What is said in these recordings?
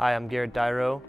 Hi, I'm Garrett Deiro.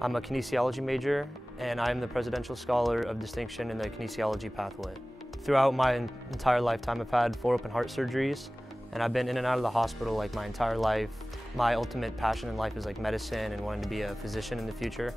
I'm a kinesiology major and I'm the Presidential Scholar of Distinction in the kinesiology pathway. Throughout my entire lifetime, I've had four open heart surgeries and I've been in and out of the hospital like my entire life. My ultimate passion in life is like medicine and wanting to be a physician in the future.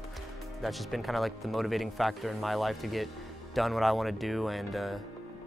That's just been kind of like the motivating factor in my life to get done what I want to do and uh,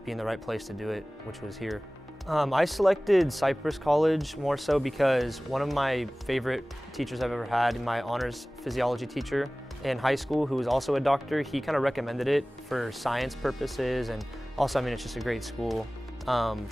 be in the right place to do it, which was here. Um, I selected Cypress College more so because one of my favorite teachers I've ever had, my honors physiology teacher in high school, who was also a doctor, he kind of recommended it for science purposes and also, I mean, it's just a great school. Um,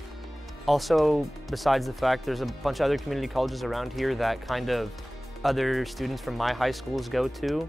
also, besides the fact there's a bunch of other community colleges around here that kind of other students from my high schools go to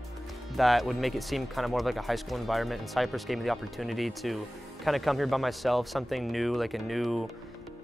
that would make it seem kind of more of like a high school environment and Cypress gave me the opportunity to kind of come here by myself, something new, like a new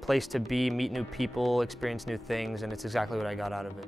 place to be, meet new people, experience new things, and it's exactly what I got out of it.